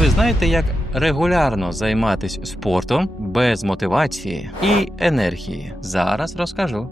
ви знаєте, як регулярно займатися спортом без мотивації і енергії? Зараз розкажу.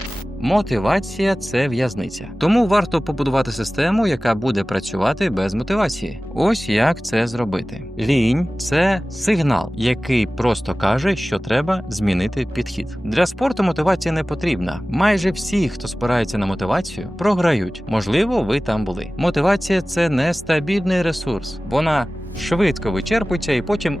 Мотивація це в'язниця. Тому варто побудувати систему, яка буде працювати без мотивації. Ось як це зробити. Лінь це сигнал, який просто каже, що треба змінити підхід. Для спорту мотивація не потрібна. Майже всі, хто спирається на мотивацію, програють. Можливо, ви там були. Мотивація це нестабільний ресурс. Вона швидко вичерпується і потім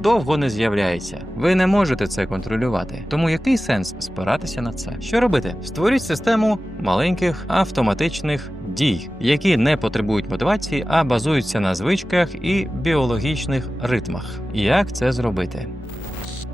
довго не з'являється. Ви не можете це контролювати. Тому який сенс спиратися на це? Що робити? Створіть систему маленьких автоматичних дій, які не потребують мотивації, а базуються на звичках і біологічних ритмах. Як це зробити?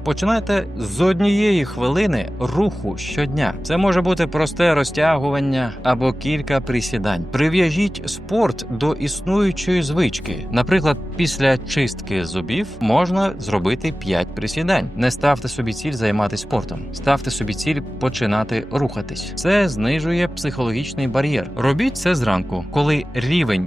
Починайте з однієї хвилини руху щодня. Це може бути просте розтягування або кілька присідань. Прив'яжіть спорт до існуючої звички. Наприклад, після чистки зубів можна зробити 5 присідань. Не ставте собі ціль займатися спортом. Ставте собі ціль починати рухатись. Це знижує психологічний бар'єр. Робіть це зранку, коли рівень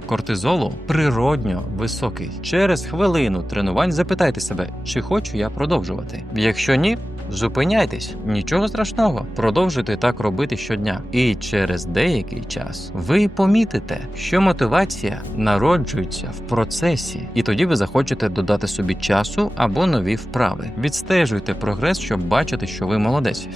кортизолу природньо високий. Через хвилину тренувань запитайте себе, чи хочу я продовжувати. Якщо ні, зупиняйтесь, нічого страшного. Продовжуйте так робити щодня. І через деякий час ви помітите, що мотивація народжується в процесі, і тоді ви захочете додати собі часу або нові вправи. Відстежуйте прогрес, щоб бачити, що ви молодець.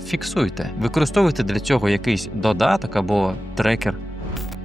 Фіксуйте, використовуйте для цього якийсь додаток або трекер.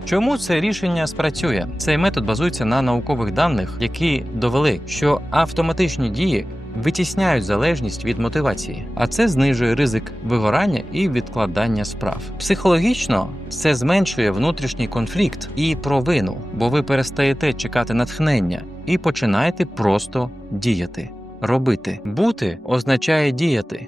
Чому це рішення спрацює? Цей метод базується на наукових даних, які довели, що автоматичні дії витісняють залежність від мотивації, а це знижує ризик вигорання і відкладання справ. Психологічно це зменшує внутрішній конфлікт і провину, бо ви перестаєте чекати натхнення і починаєте просто діяти. Робити бути означає діяти,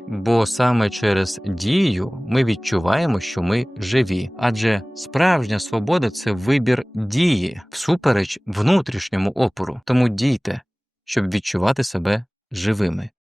бо саме через дію ми відчуваємо, що ми живі. Адже справжня свобода це вибір дії всупереч внутрішньому опору. Тому дійте, щоб відчувати себе живими.